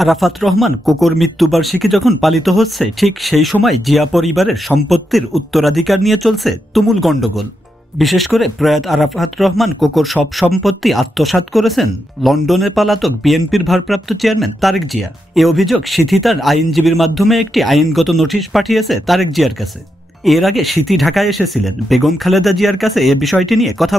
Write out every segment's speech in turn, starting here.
আরাফাত রহমান কোকোর মৃত্যুবার্ষিকী যখন পালিত হচ্ছে, ঠিক সেই সময় জিয়া পরিবারের সম্পত্তির উত্তরাধিকার নিয়ে চলছে তুমুল গণ্ডগোল। বিশেষ করে প্রয়াত আরাফাত রহমান কোকোর সব সম্পত্তি আত্মসাৎ করেছেন লন্ডনে পালাতক বিএনপির ভারপ্রাপ্ত চেয়ারম্যান তারেক জিয়া। এ অভিযোগ সিথি তার আইনজীবীর মাধ্যমে একটি আইনগত নোটিশ পাঠিয়েছে তারেক জিয়ার কাছে। এর আগে সিথি ঢাকায় এসেছিলেন। বেগম খালেদা জিয়ার কাছে এ বিষয়টি নিয়ে কথা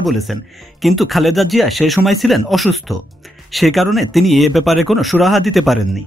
বলেছেন। কিন্তু খালেদা জিয়া সে সময় ছিলেন অসুস্থ। সে কারণে তিনি এ ব্যাপারে কোনো সুরাহা দিতে পারেননি।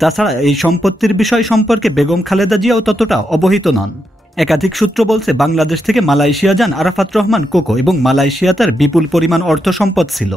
তাছাড়া এই সম্পত্তির বিষয় সম্পর্কে বেগম খালেদা জিয়াও ততটা অবহিত নন। একাধিক সূত্র বলছে, বাংলাদেশ থেকে মালয়েশিয়া যান আরাফাত রহমান কোকো এবং মালয়েশিয়া তার বিপুল পরিমাণ অর্থ সম্পদ ছিল।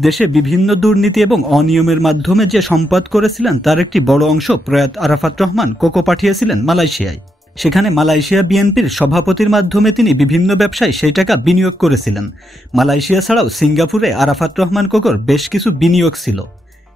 দেশে বিভিন্ন দুর্নীতি এবং অনিয়মের মাধ্যমে যে সম্পদ করেছিলেন, তার একটি বড় অংশ প্রয়াত আরাফাত রহমান কোকো পাঠিয়েছিলেন মালয়েশিয়ায়। সেখানে মালয়েশিয়া বিএনপির সভাপতির মাধ্যমে তিনি বিভিন্ন ব্যবসায় সেই টাকা বিনিয়োগ করেছিলেন। মালয়েশিয়া ছাড়াও সিঙ্গাপুরে আরাফাত রহমান কোকর বেশ কিছু বিনিয়োগ ছিল।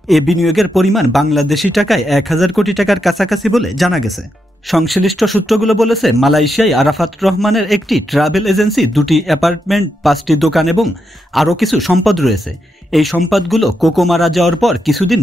এ বিনিয়োগের পরিমাণ বাংলাদেশি টাকায় এক হাজার কোটি টাকার কাছাকাছি বলে জানা গেছে। সংশ্লিষ্ট সূত্রগুলো বলেছে, মালয়েশিয়ায় আরাফাত রহমানের একটি ট্রাভেল এজেন্সি, দুটি অ্যাপার্টমেন্ট, পাঁচটি দোকান এবং আরও কিছু সম্পদ রয়েছে। এই সম্পদগুলো কোকো মারা যাওয়ার পর কিছুদিন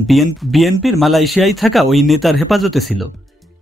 বিএনপির মালয়েশিয়ায় থাকা ওই নেতার হেফাজতে ছিল।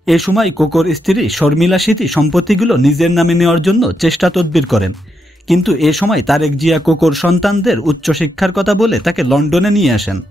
এ সময় কোকোর স্ত্রী শর্মিলা স্মৃতি সম্পত্তিগুলো নিজের নামে নেওয়ার জন্য চেষ্টা তদবির করেন। কিন্তু এ সময় তারেক জিয়া কোকোর সন্তানদের উচ্চশিক্ষার কথা বলে তাকে লন্ডনে নিয়ে আসেন।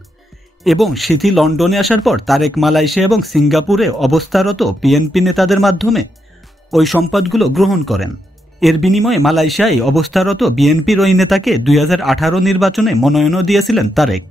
এবং সিথি লন্ডনে আসার পর তারেক মালয়েশিয়া এবং সিঙ্গাপুরে অবস্থারত পিএনপি নেতাদের মাধ্যমে ওই সম্পদগুলো গ্রহণ করেন। এর বিনিময়ে মালয়েশিয়ায় অবস্থারত বিএনপির ওই নেতাকে দুই হাজার আঠারো নির্বাচনে মনোনয়নও দিয়েছিলেন তারেক।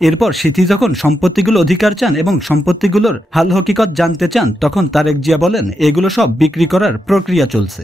এরপর সিথি যখন সম্পত্তিগুলো অধিকার চান এবং সম্পত্তিগুলোর হাল হকিকত জানতে চান, তখন তারেক জিয়া বলেন, এগুলো সব বিক্রি করার প্রক্রিয়া চলছে।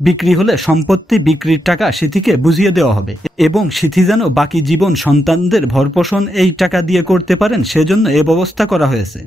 বিক্রি হলে সম্পত্তি বিক্রির টাকা সিথিকে বুঝিয়ে দেওয়া হবে এবং সিথি যেন বাকি জীবন সন্তানদের ভরপোষণ এই টাকা দিয়ে করতে পারেন, সেজন্য এ ব্যবস্থা করা হয়েছে।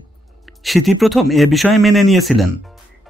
সিথি প্রথম এ বিষয়ে মেনে নিয়েছিলেন,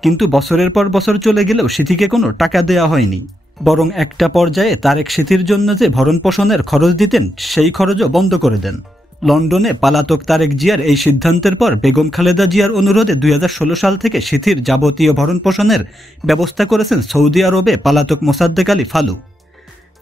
কিন্তু বছরের পর বছর চলে গেলেও সিথিকে কোনো টাকা দেয়া হয়নি। বরং একটা পর্যায়ে তারেক সিথির জন্য যে ভরণ পোষণের খরচ দিতেন, সেই খরচও বন্ধ করে দেন। লন্ডনে পালাতক তারেক জিয়ার এই সিদ্ধান্তের পর বেগম খালেদা জিয়ার অনুরোধে দুই হাজার ষোলো সাল থেকে সিথির যাবতীয় ভরণ পোষণের ব্যবস্থা করেছেন সৌদি আরবে পালাতক মোসাদ্দেক আলী ফালু।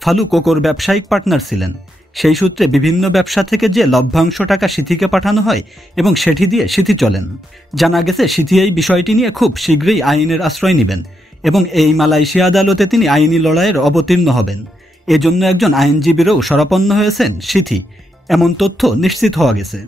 ফালু কোকোর ব্যবসায়িক পার্টনার ছিলেন। সেই সূত্রে বিভিন্ন ব্যবসা থেকে যে লভ্যাংশ টাকা সিথিকে পাঠানো হয় এবং সেটি দিয়ে সিথি চলেন। জানা গেছে, সিথি এই বিষয়টি নিয়ে খুব শীঘ্রই আইনের আশ্রয় নেবেন এবং এই মালয়েশিয়া আদালতে তিনি আইনি লড়াইয়ের অবতীর্ণ হবেন। এজন্য একজন আইনজীবীরও সরাপন্ন হয়েছেন সিথি। এমন তথ্য নিশ্চিত হওয়া গেছে।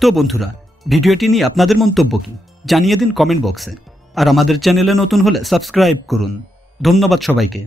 তো বন্ধুরা, ভিডিওটি নিয়ে আপনাদের মন্তব্য কি? জানিয়ে দিন কমেন্ট বক্সে। আর আমাদের চ্যানেলে নতুন হলে সাবস্ক্রাইব করুন। ধন্যবাদ সবাইকে।